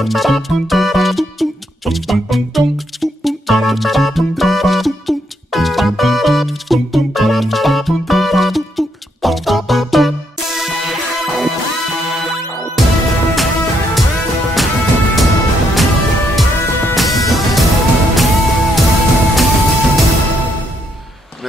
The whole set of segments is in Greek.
Ναι,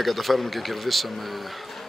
καταφέραμε και κερδίσαμε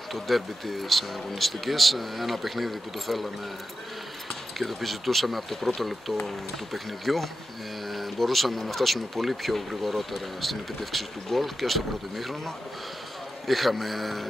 το ντέρμπι της αγωνιστικής. Ένα παιχνίδι που το θέλαμε και το επιζητούσαμε από το πρώτο λεπτό του παιχνιδιού. Ε, μπορούσαμε να φτάσουμε πολύ πιο γρηγορότερα στην επιτεύξη του γκολ και στο πρώτο ημίχρονο. Είχαμε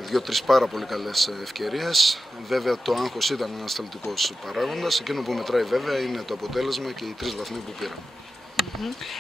δύο-τρεις πάρα πολύ καλές ευκαιρίες. Βέβαια το άγχος ήταν ένας σταλτικός παράγοντας. Εκείνο που μετράει βέβαια είναι το αποτέλεσμα και οι τρεις βαθμοί που πήραμε.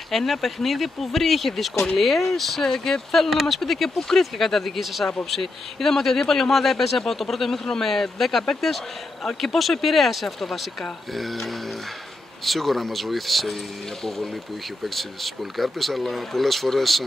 Ένα παιχνίδι που βρει, είχε δυσκολίες ε, και θέλω να μας πείτε και πού κρίθηκε κατά δική σας άποψη. Είδαμε ότι η αντίπαλη ομάδα έπαιζε από το πρώτο ημίχρονο με 10 παίκτες και πόσο επηρέασε αυτό βασικά; Ε, σίγουρα μας βοήθησε η αποβολή που είχε ο παίκτης της Πολυκάρπης, αλλά πολλές φορές ε,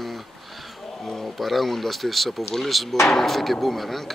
ο παράγοντας της αποβολής μπορεί να έρθει και boomerang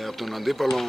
ε, από τον αντίπαλο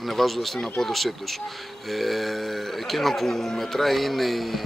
ανεβάζοντας την απόδοσή τους. Ε, εκείνο που μετράει είναι η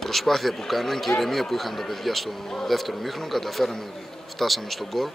προσπάθεια που κάναν και η ηρεμία που είχαν τα παιδιά στο δεύτερο μήχρονο. Καταφέραμε, φτάσαμε στον γκολ.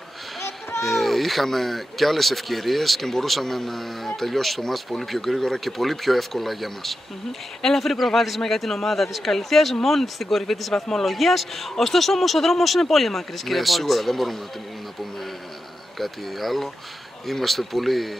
Ε, είχαμε και άλλες ευκαιρίες και μπορούσαμε να τελειώσει το μάτι πολύ πιο γρήγορα και πολύ πιο εύκολα για μας. Mm-hmm. Ελαφρύ προβάδισμα για την ομάδα της Καλυθίας, μόνη της στην κορυφή της βαθμολογίας, ωστόσο όμως ο δρόμος είναι πολύ μακρύς κύριε Ναι, σίγουρα δεν μπορούμε να πούμε κάτι άλλο. Είμαστε πολύ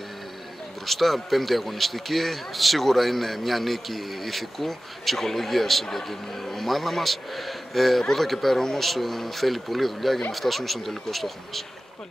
μπροστά, πέμπτη αγωνιστική. Σίγουρα είναι μια νίκη ηθικού, ψυχολογίας για την ομάδα μας. Ε, από εδώ και πέρα όμως ε, θέλει πολλή δουλειά για να φτάσουμε στον τελικό στόχο μας. Πολύ.